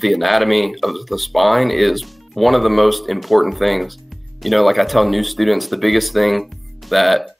the anatomy of the spine is one of the most important things. You know, like I tell new students, the biggest thing that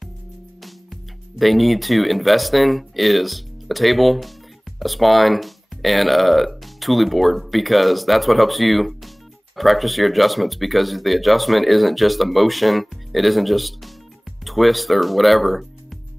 they need to invest in is a table, a spine, and a Thuli board because that's what helps you practice your adjustments because the adjustment isn't just a motion, it isn't just twist or whatever.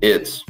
It's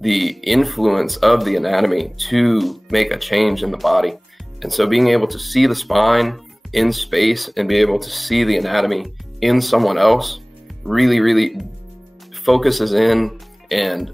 the influence of the anatomy to make a change in the body. And so being able to see the spine in space and be able to see the anatomy in someone else really, really focuses in and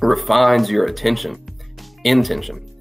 refines your attention, intention.